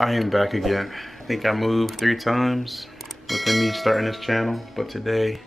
I am back again. I think I moved three times within me starting this channel, but today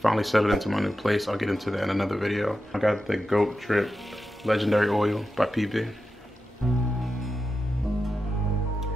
finally settled into my new place. I'll get into that in another video. I got the Goat Drip Legendary Oil by PB.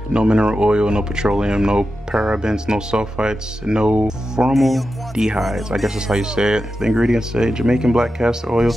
No mineral oil, no petroleum, no parabens, no sulfites, no formaldehydes. I guess that's how you say it. The ingredients say Jamaican black castor oil,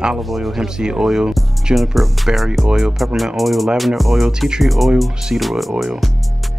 olive oil, hemp seed oil, juniper berry oil, peppermint oil, lavender oil, tea tree oil, cedarwood oil.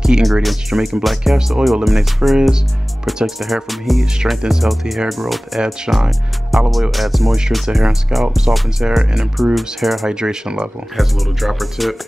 Key ingredients Jamaican black castor oil eliminates frizz, protects the hair from heat, strengthens healthy hair growth, adds shine. Olive oil adds moisture to hair and scalp, softens hair, and improves hair hydration level. Has a little dropper tip.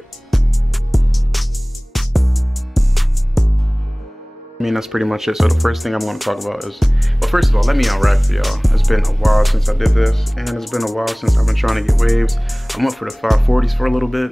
Mean, that's pretty much it. So the first thing I'm to talk about is, well, first of all, let me unwrap for y'all. It's been a while since I did this, and it's been a while since I've been trying to get waves. I went for the 540s for a little bit.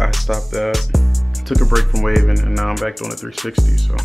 I stopped that, took a break from waving, and now I'm back doing a 360. So.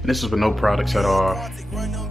And this is with no products at all.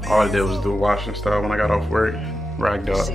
All I did was do washing style when I got off work, ragged up.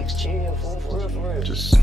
Just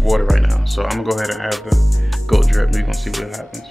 water right now. So I'm gonna go ahead and add the goat drip. We're gonna see what happens.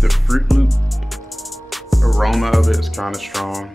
The Fruit Loop aroma of it is kind of strong.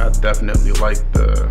I definitely like the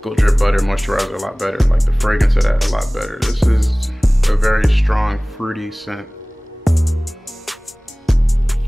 Goat Drip Butter Moisturizer a lot better. Like the fragrance of that a lot better. This is a very strong fruity scent.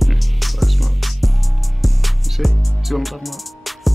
Hmm, see? See what I'm talking about?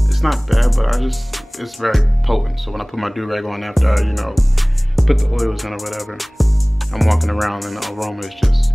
It's not bad, but I just, it's very potent. So when I put my do-rag on after I, you know, put the oils in or whatever, I'm walking around and the aroma is just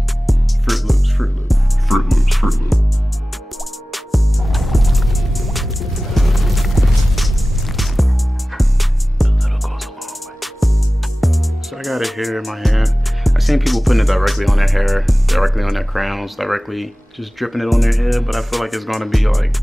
got it here in my hand. I've seen people putting it directly on their hair, directly on their crowns, directly just dripping it on their head, but I feel like it's gonna be like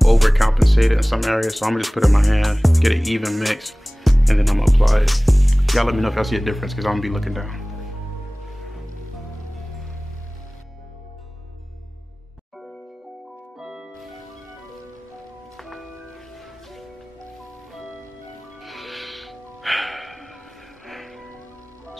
overcompensated in some areas. So I'm gonna just put it in my hand, get an even mix, and then I'm gonna apply it. Y'all let me know if y'all see a difference because I'm gonna be looking down.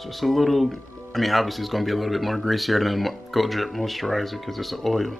So it's a little, I mean, obviously it's gonna be a little bit more greasier than Goat Drip Moisturizer because it's an oil.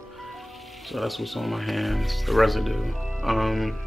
So that's what's on my hands, the residue. Um,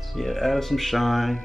so yeah, add some shine.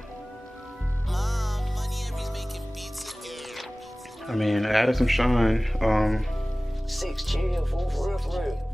I mean, added some shine. Um, Six chill, fool, for real, for real.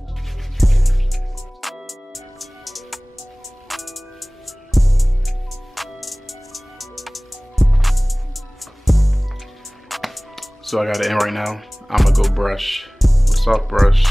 So I got it in right now. I'm gonna go brush with soft brush,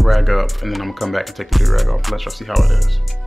rag up, and then I'm gonna come back and take the do rag off. Let y'all see how it is.